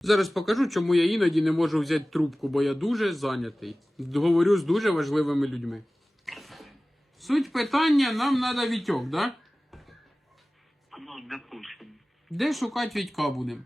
Зараз покажу, чому я іноді не можу взяти трубку, бо я дуже зайнятий. Говорю з дуже важливими людьми. Суть питання, нам треба Вітьок, да? Ну, допустим. Де шукати Вітька будемо?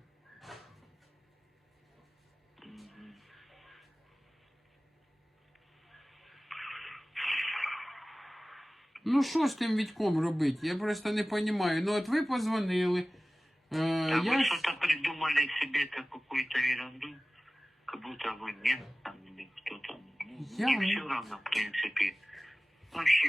Ну що з тим Вітьком робити? Я просто не розумію. Ну от ви позвонили. Е, А я... вы что-то придумали себе-то какую-то ерунду, как будто вы нет там или кто там. Ну, Я Мне не- все равно, в принципе. Вообще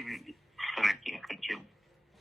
срать я хотел.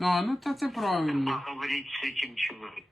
А, ну та це правильно. Поговорить с этим человеком.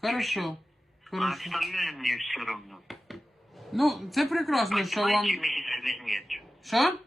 Хорошо. А Хорошо. остальное мне все равно. Ну, це прекрасно, що вам. Понимаете меня или нет? Що?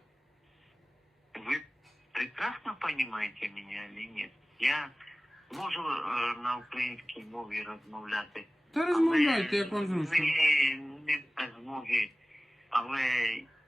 Вы прекрасно понимаете меня или нет? Я можу е, на українській мові розмовляти. Та розмовляйте, як вам зручно. Не, не без змоги, але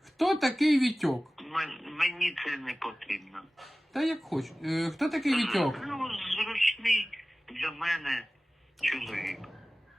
Хто такий Вітьок? мені це не потрібно. Та як хоч. Е, хто такий Вітьок? Ну, зручний для мене чоловік.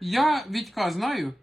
Я Вітька знаю.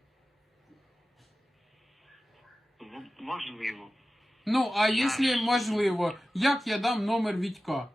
В- Можливо. Ну, а якщо можливо, як я дам номер Вітька?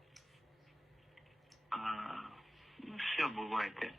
Ну, все, бувайте.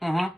Ага.